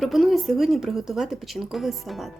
Пропоную сьогодні приготувати печінковий салат.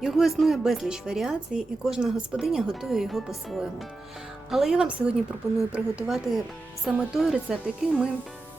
Його існує безліч варіацій, і кожна господиня готує його по-своєму. Але я вам сьогодні пропоную приготувати саме той рецепт, який ми,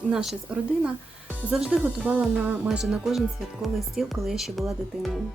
наша родина, завжди готувала на майже на кожен святковий стіл, коли я ще була дитиною.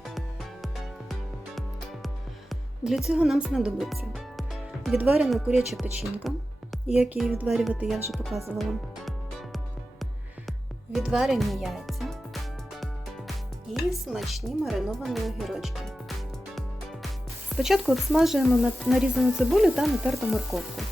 Для цього нам знадобиться відварена куряча печінка, як її відварювати я вже показувала, відварені яйця і смачні мариновані огірочки. Спочатку обсмажуємо нарізану цибулю та натерту морковку.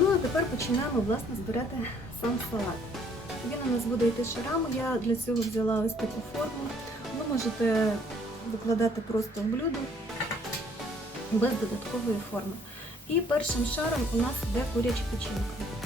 Ну а тепер починаємо власне збирати сам салат. Він у нас буде йти шарами. Я для цього взяла ось таку форму. Ви можете викладати просто в блюдо без додаткової форми. І першим шаром у нас йде куряча печінка.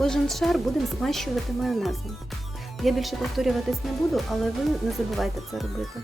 Кожен шар будемо змащувати майонезом. Я більше повторюватись не буду, але ви не забувайте це робити.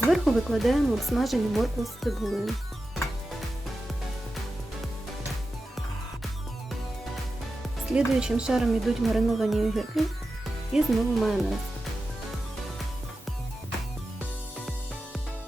Зверху викладаємо обсмажені моркву з цибулею. Слідуючим шаром йдуть мариновані огірки і знову майонез.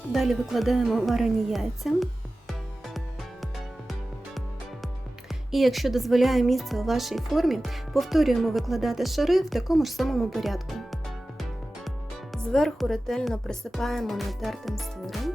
Далі викладаємо варені яйця. І якщо дозволяє місце у вашій формі, повторюємо викладати шари в такому ж самому порядку. Зверху ретельно присипаємо натертим сиром.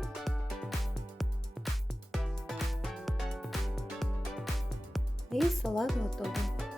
І салат готовий.